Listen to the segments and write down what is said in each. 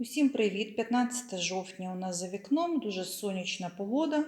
Усім привіт! 15 жовтня у нас за вікном, дуже сонячна погода.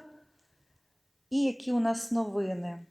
І які у нас новини?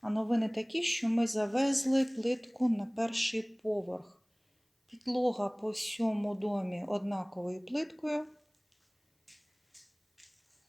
А новини такі, що ми завезли плитку на перший поверх. Підлога по всьому домі однаковою плиткою.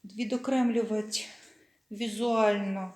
Відокремлювати візуально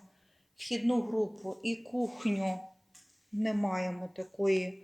вхідну групу і кухню не маємо такої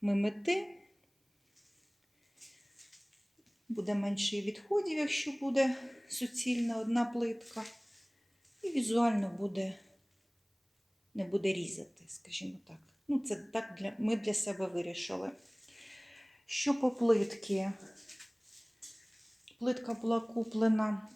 ми мети. Буде менше відходів, якщо буде суцільна одна плитка. І візуально буде, не буде різати, скажімо так. Ну, це так для, ми для себе вирішили. Що по плитки? Плитка була куплена.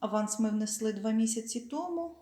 Аванс ми внесли два місяці тому.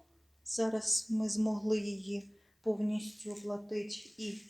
Зараз ми змогли її повністю оплатити і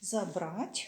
забрати.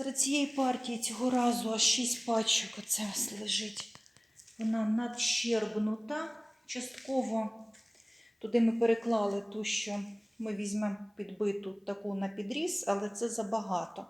Серед цієї партії цього разу аж 6 пачок оце лежить. Вона надщербнута. Частково туди ми переклали ту, що ми візьмемо підбиту таку на підріз, але це забагато.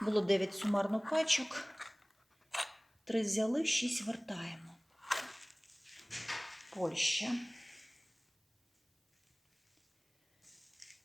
Було 9 сумарно пачок. Три взяли, 6 вертаємо. Польща.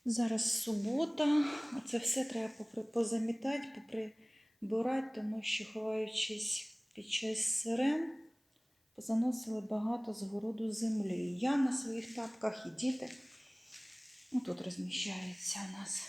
Зараз субота, це все треба позамітати, поприбирати, тому що, ховаючись під час сирен, позаносили багато з городу землі. Я на своїх тапках і діти. Ну, тут розміщається у нас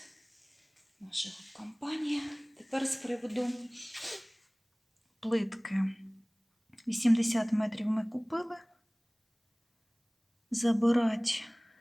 наша компанія. Тепер з приводу плитки. 80 метрів ми купили. Забирати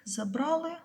забрали.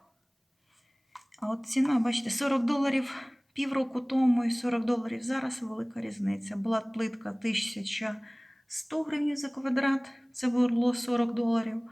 А от ціна, бачите, 40 доларів півроку тому і 40 доларів зараз велика різниця. Була плитка 1100 гривень за квадрат, це було 40 доларів.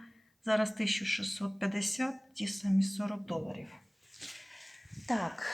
Зараз 1650, ті самі 40 доларів. Так,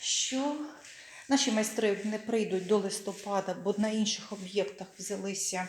що наші майстри не прийдуть до листопада, бо на інших об'єктах взялися,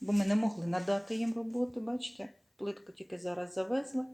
бо ми не могли надати їм роботи, бачите, плитку тільки зараз завезли.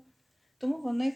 Тому вони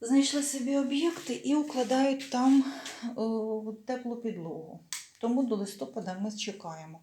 знайшли собі об'єкти і укладають там о, теплу підлогу. Тому до листопада ми чекаємо.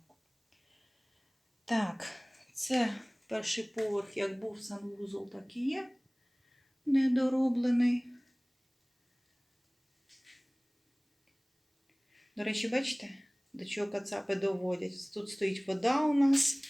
Так, це перший поверх, як був санвузол, так і є. Недороблений. До речі, бачите, до чого кацапи доводять. Тут стоїть вода у нас,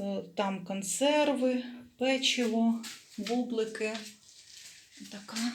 е, там консерви, печиво, бублики. Така.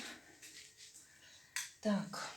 Так.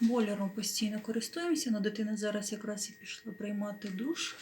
Бойлером постійно користуємося, але дитина зараз якраз і пішла приймати душ.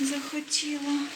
Захотіла.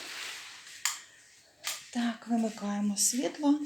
Так, вимикаємо світло.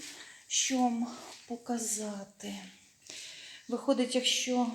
Що вам показати? Виходить, якщо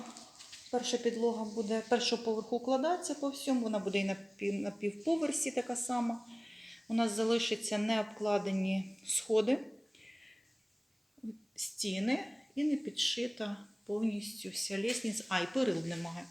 перша підлога буде першого поверху укладатися по всьому, вона буде і на, пів, на півповерсі така сама. У нас залишаться необкладені сходи, стіни і не підшита повністю вся лісниця. А, і перил немає.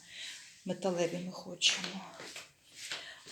Металеві ми хочемо.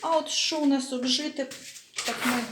А от що у нас обжити, так ми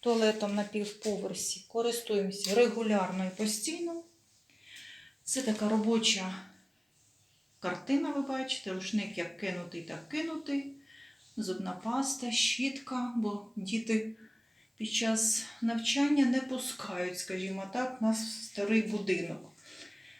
туалетом на півповерсі користуємося регулярно і постійно. Це така робоча картина, ви бачите, рушник як кинутий, так кинутий. Зубна паста, щітка, бо діти під час навчання не пускають, скажімо так, нас старий будинок.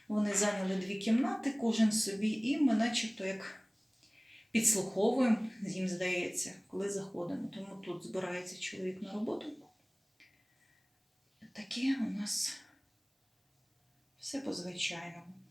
Вони зайняли дві кімнати, кожен собі, і ми начебто як підслуховуємо, їм здається, коли заходимо. Тому тут збирається чоловік на роботу. Таке у нас все по-звичайному.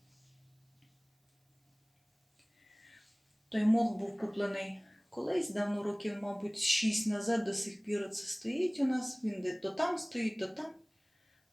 Той мох був куплений колись, давно років, мабуть, 6 назад до сих пір це стоїть у нас. Він де то там стоїть, то там.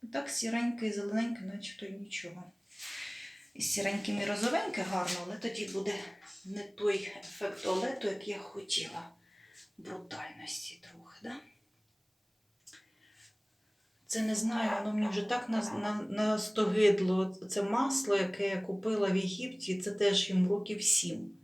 І так сіреньке і зелененьке, начебто й нічого. І сіреньким і розовеньке гарно, але тоді буде не той ефект туалету, як я хотіла. Брутальності трохи, да? Це не знаю, воно мені вже так нас- на- настогидло. Це масло, яке я купила в Єгипті, це теж їм років сім.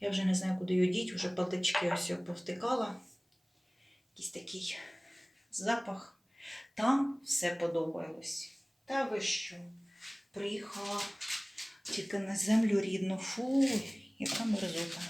Я вже не знаю, куди його діть, вже палтички ось повтикала. Якийсь такий запах. Там все подобалось. Та ви що? Приїхала тільки на землю рідну. Фу, яка мерзота.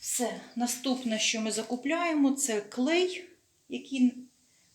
Все, наступне, що ми закупляємо, це клей, який,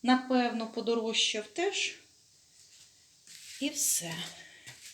напевно, подорожчав теж. І все.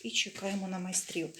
І чекаємо на майстрів.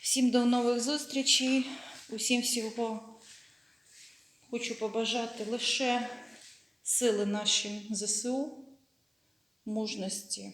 Всім до нових зустрічей. Усім всього хочу побажати лише сили нашим ЗСУ, мужності.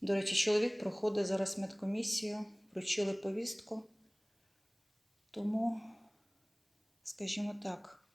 До речі, чоловік проходить зараз медкомісію, вручили повістку. Тому, скажімо так,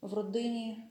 в родині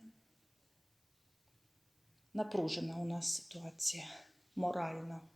напружена у нас ситуація морально.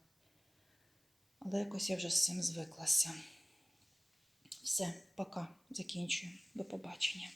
Але якось я вже з цим звиклася. Все, пока, закінчую. До побачення.